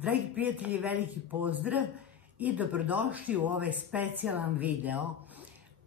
Dragi prijatelji, veliki pozdrav i dobrodošli u ovaj specijalan video.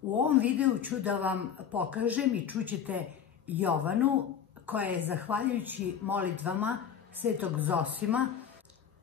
U ovom videu ću da vam pokažem i čućete Jovanu koja je zahvaljujući molitvama Svetog Zosima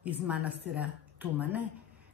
iz manastira Tumane,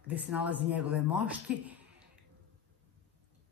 gdje se nalazi njegove mošti,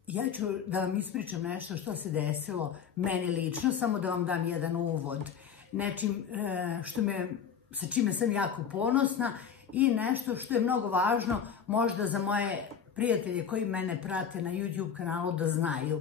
ja ću da vam ispričam nešto što se desilo meni lično, samo da vam dam jedan uvod. Nečim e, što me, sa čime sam jako ponosna i nešto što je mnogo važno možda za moje prijatelje koji mene prate na YouTube kanalu da znaju.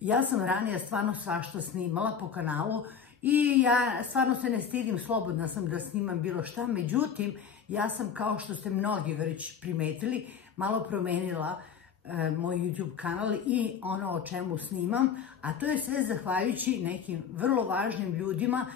Ja sam ranije stvarno svašta snimala po kanalu i ja stvarno se ne stidim, slobodna sam da snimam bilo šta. Međutim, ja sam kao što ste mnogi već primetili, malo promenila E, moj YouTube kanal i ono o čemu snimam, a to je sve zahvaljujući nekim vrlo važnim ljudima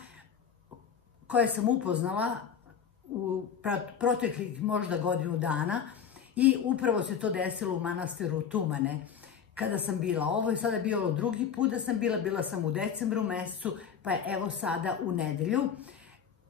koje sam upoznala u proteklih možda godinu dana i upravo se to desilo u manastiru Tumane kada sam bila. Ovo je sada bio drugi put da sam bila, bila sam u decembru mesecu, pa je evo sada u nedelju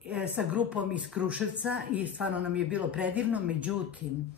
e, sa grupom iz Kruševca i stvarno nam je bilo predivno, međutim,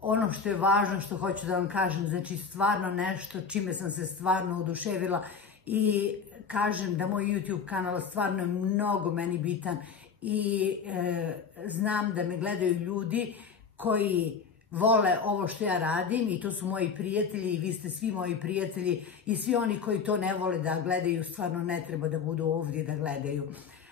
ono što je važno, što hoću da vam kažem, znači stvarno nešto čime sam se stvarno oduševila i kažem da moj YouTube kanal stvarno je mnogo meni bitan i e, znam da me gledaju ljudi koji vole ovo što ja radim i to su moji prijatelji i vi ste svi moji prijatelji i svi oni koji to ne vole da gledaju stvarno ne treba da budu ovdje da gledaju.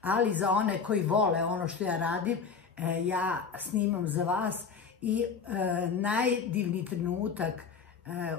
Ali za one koji vole ono što ja radim, e, ja snimam za vas i e, najdivni trenutak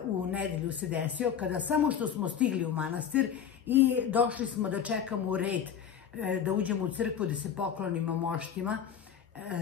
u nedelju se desio kada samo što smo stigli u manastir i došli smo da čekamo u red e, da uđemo u crkvu da se poklonimo moštima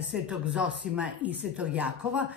Svetog Zosima i Svetog Jakova.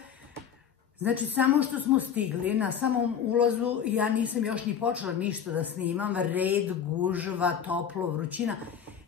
Znači, samo što smo stigli, na samom ulazu, ja nisam još ni počela ništa da snimam, red, gužva, toplo, vrućina.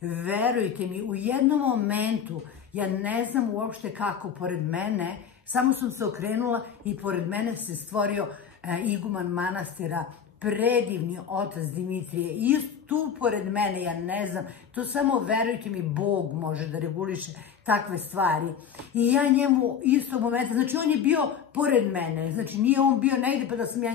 Verujte mi, u jednom momentu, ja ne znam uopšte kako, pored mene, samo sam se okrenula i pored mene se stvorio e, iguman manastira, predivni otac Dimitrije. I tu pored mene, ja ne znam, to samo verujte mi, Bog može da reguliše takve stvari. I ja njemu isto momenta, znači on je bio pored mene, znači nije on bio negdje pa da sam ja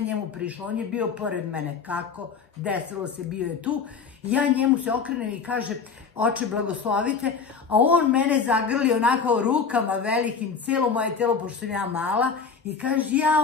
njemu prišla, on je bio pored mene. Kako? Desilo se, bio je tu. Ja njemu se okrenem i kažem, oče blagoslovite, a on mene zagrli onako rukama velikim, cijelo moje telo, pošto sam ja mala, i kaže, ja,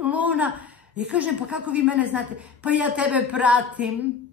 Luna, i kažem, pa kako vi mene znate? Pa ja tebe pratim.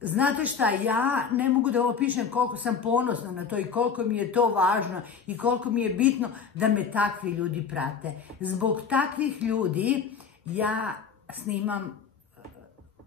Znate šta, ja ne mogu da opišem koliko sam ponosna na to i koliko mi je to važno i koliko mi je bitno da me takvi ljudi prate. Zbog takvih ljudi ja snimam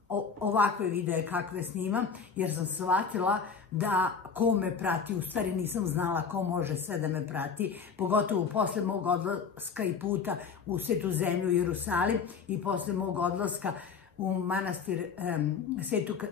ovakve videe kakve snimam, jer sam shvatila da ko me prati, u stvari nisam znala ko može sve da me prati, pogotovo posle mog odlaska i puta u Svetu zemlju Jerusalim i posle mog odlaska u manastir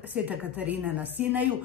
Sveta Katarina na Sinaju,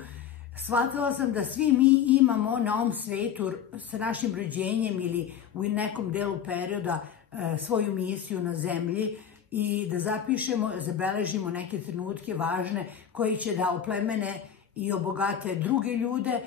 shvatila sam da svi mi imamo na ovom svetu sa našim rođenjem ili u nekom delu perioda e, svoju misiju na zemlji, i da zapišemo, zabeležimo neke trenutke važne koji će da oplemene i obogate druge ljude,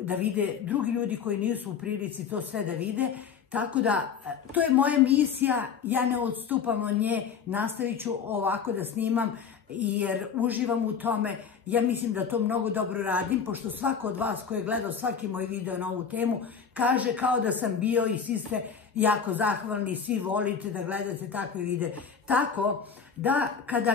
da vide drugi ljudi koji nisu u prilici to sve da vide. Tako da, to je moja misija, ja ne odstupam od nje, nastavit ću ovako da snimam jer uživam u tome. Ja mislim da to mnogo dobro radim, pošto svako od vas koji je gledao svaki moj video na ovu temu, kaže kao da sam bio i svi ste jako zahvalni, svi volite da gledate takve vide. Tako da kada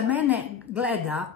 mene gleda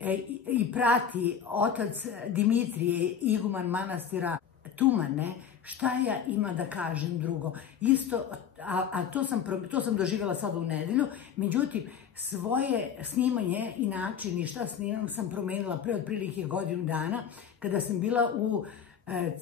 e, i prati otac Dimitrije, iguman manastira Tumane, šta ja ima da kažem drugo? Isto, a, to, sam, to doživjela sad u nedelju, međutim, svoje snimanje i način i šta snimam sam promenila pre otprilike godinu dana, kada sam bila u e,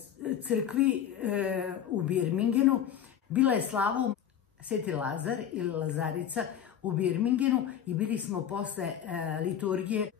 crkvi e, u Birmingenu, bila je slava u Sveti Lazar ili Lazarica u Birmingenu i bili smo posle e, liturgije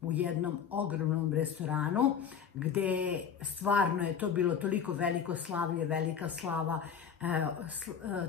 u jednom ogromnom restoranu gdje stvarno je to bilo toliko veliko slavlje, velika slava. E, e,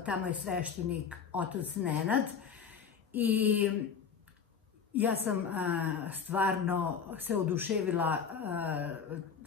tamo je sveštenik otac Nenad i ja sam stvarno se oduševila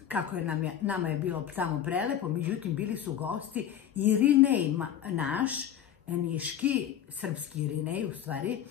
kako je nam je, nama je bilo tamo prelepo, međutim bili su gosti Irinej naš, niški, srpski Irinej u stvari,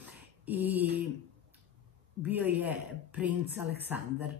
i bio je princ Aleksandar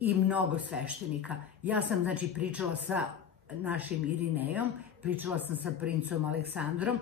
i mnogo sveštenika. Ja sam znači pričala sa našim Irinejom, pričala sam sa princom Aleksandrom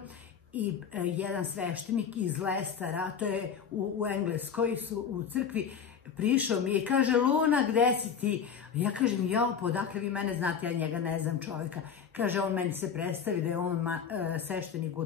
i e, jedan sveštenik iz Lestara, to je u, u Engleskoj, su u crkvi, prišao mi i kaže, Luna, gde si ti? Ja kažem, ja, podakle vi mene znate, ja njega ne znam čovjeka. Kaže, on meni se predstavi da je on e, sveštenik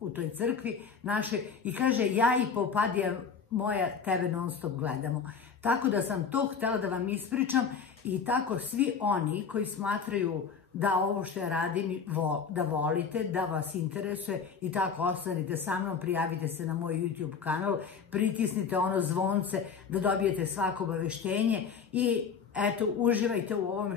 u, toj crkvi naše i kaže, ja i popadija moja tebe non stop gledamo. Tako da sam to htjela da vam ispričam i tako svi oni koji smatraju da ovo što radim da volite, da vas interesuje i tako ostanite sa mnom, prijavite se na moj YouTube kanal, pritisnite ono zvonce da dobijete svako obaveštenje i eto, uživajte u ovome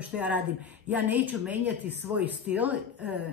što ja radim. Ja neću menjati svoj stil e,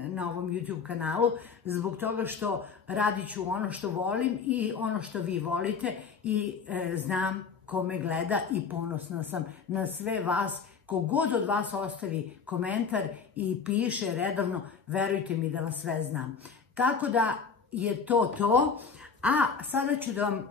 na ovom YouTube kanalu zbog toga što radit ću ono što volim i ono što vi volite i e, znam ko me gleda i ponosna sam na sve vas Kogod od vas ostavi komentar i piše redovno, verujte mi da vas sve znam. Tako da je to to. A sada ću da vam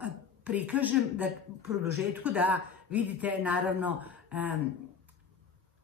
prikažem da, produžetku da vidite naravno um,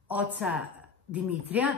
oca Dimitrija.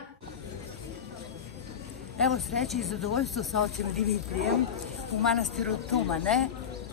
Evo sreće i zadovoljstvo sa ocem Dimitrijem u manastiru Tumane.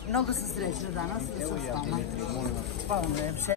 Mnogo sam srećna danas da sam s vama. Hvala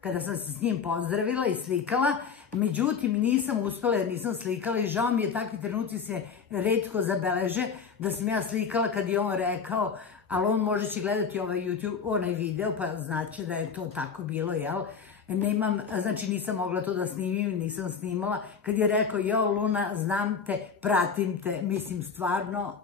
Kada sam se s njim pozdravila i slikala, međutim nisam uspela jer nisam slikala i žao mi je takvi trenuci se redko zabeleže da sam ja slikala kad je on rekao, ali on može će gledati ovaj YouTube, onaj video pa znači da je to tako bilo, jel? Nemam, znači nisam mogla to da snimim, nisam snimala. Kad je rekao, jo Luna, znam te, pratim te, mislim stvarno,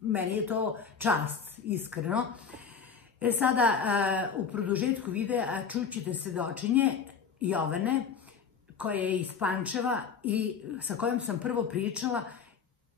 meni je to čast, iskreno. E sada, e, u produžetku videa čućete se dočinje Jovene, koja je iz Pančeva i sa kojom sam prvo pričala,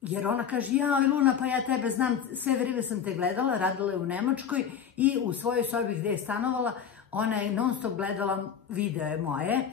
jer ona kaže, ja Luna, pa ja tebe znam, sve vrijeme sam te gledala, radila je u Nemačkoj i u svojoj sobi gdje je stanovala, ona je non stop gledala videe moje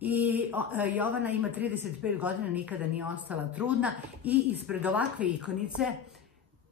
i e, Jovana ima 35 godina, nikada nije ostala trudna i ispred ovakve ikonice,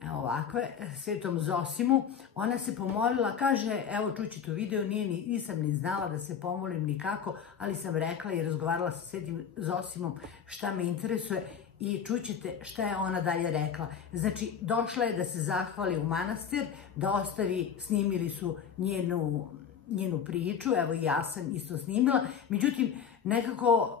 evo ovakve, Svetom Zosimu, ona se pomolila, kaže, evo čući video, nije ni, nisam ni znala da se pomolim nikako, ali sam rekla i razgovarala sa Svetim Zosimom šta me interesuje i čućete šta je ona dalje rekla. Znači, došla je da se zahvali u manastir, da ostavi, snimili su njenu njenu priču, evo i ja sam isto snimila, međutim, nekako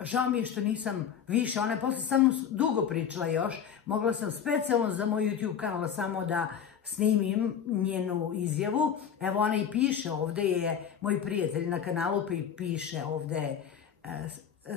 žao mi je što nisam više, ona je posle sa mnom dugo pričala još, mogla sam specijalno za moj YouTube kanal samo da snimim njenu izjavu, evo ona i piše, ovdje je moj prijatelj na kanalu pa i piše ovdje e,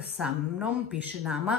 sa mnom, piše nama,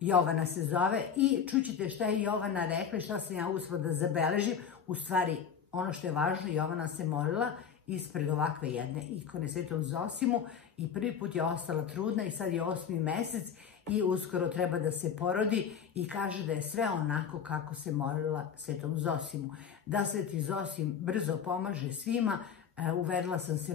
Jovana se zove i čućete šta je Jovana rekla, šta sam ja uspela da zabeležim, u stvari ono što je važno, Jovana se molila ispred ovakve jedne ikone Svetom Zosimu i prvi put je ostala trudna i sad je osmi mesec i uskoro treba da se porodi i kaže da je sve onako kako se molila Svetom Zosimu. Da Sveti Zosim brzo pomaže svima, e, uverila sam se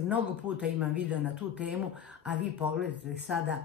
mnogo puta, imam video na tu temu, a vi pogledajte sada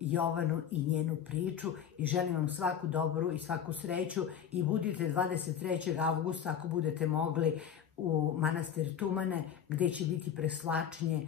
Jovanu i njenu priču i želim vam svaku dobru i svaku sreću i budite 23. augusta ako budete mogli u manastir Tumane gdje će biti preslačenje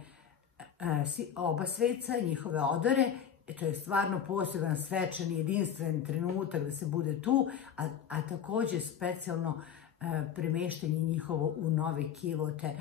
e, oba sveca, njihove odore. E, to je stvarno poseban, svečan, jedinstven trenutak da se bude tu, a, a također specijalno e, premeštenje njihovo u nove kivote.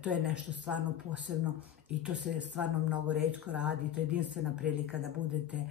To je nešto stvarno posebno i to se stvarno mnogo redko radi. To je jedinstvena prilika da budete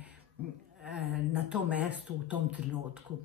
na tom mestu u tom trenutku.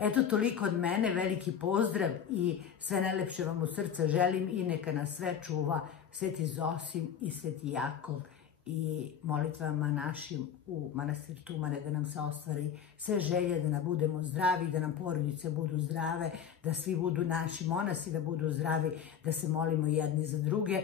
Eto, toliko od mene, veliki pozdrav i sve najlepše vam u srca želim i neka nas sve čuva Sveti Zosim i Sveti Jakov i molitvama našim u manastir Tumane da nam se ostvari sve želje, da nam budemo zdravi, da nam porodice budu zdrave, da svi budu naši monasi, da budu zdravi, da se molimo jedni za druge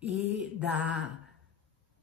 i da,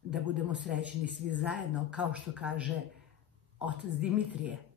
da budemo srećni svi zajedno, kao što kaže otac Dimitrije.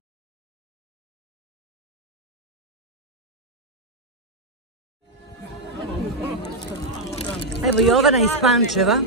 Evo Jovana iz Pančeva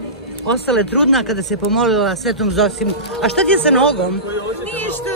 ostala je trudna kada se pomolila Svetom Zosimu. A šta ti je sa nogom? Ništa.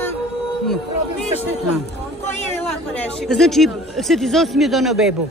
Ništa. Koji je lako reši. Znači, Sveti Zosim je doneo bebu.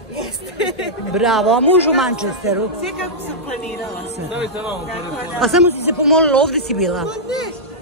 Bravo, a muž u Manchesteru. Sve kako sam planirala. Da, A samo si se pomolila, ovdje si bila? ne,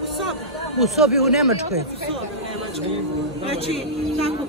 u sobi. U sobi u Nemačkoj. U sobi, Nemačkoj. Znači, tako,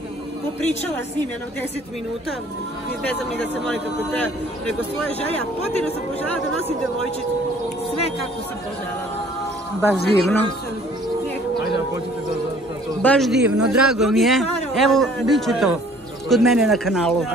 popričala s njim jedno 10 minuta, ne znam ni da se molim kako treba, nego svoje želje, a potirno sam poželjala da nosim devojčicu. Sve kako sam poželjala. Baš divno. Ajde, ako hoćete da, da, da to... Baš divno, drago mi je. Evo, bit će to kod mene na kanalu.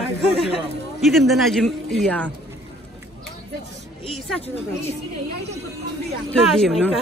Idem da nađem i ja. I sad ću da doći. To je divno.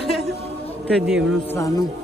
To je divno, stvarno.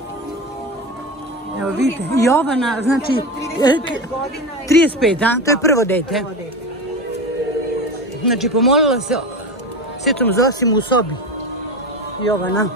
Evo vidite, Jovana, znači, e, k- 35, a? To je prvo dete. Znači, pomolila se Svetom Zosimu u sobi. Jovana.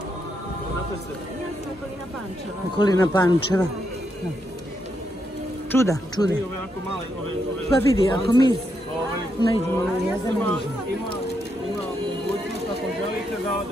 Okolina Pančeva. Da. Čuda, čuda. Pa vidi, ako mi nađemo na jedan, ima mogućnost ako želite da,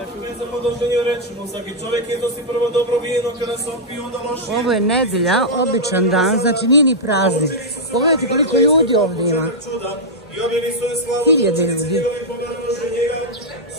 Ne rečimo, svaki čovjek iznosi prvo dobro vino, kada se opije onda loše. Ovo je nedelja, običan dan, znači nije ni praznik. Pogledajte koliko ljudi ovdje ima. Hiljade ljudi.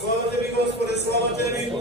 Slava tebi, Gospode, slava tebi.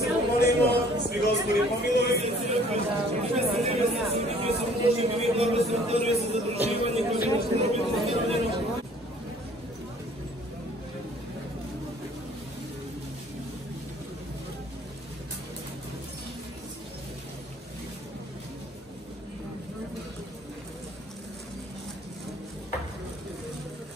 Se pomolimo, svi Gospodi se se je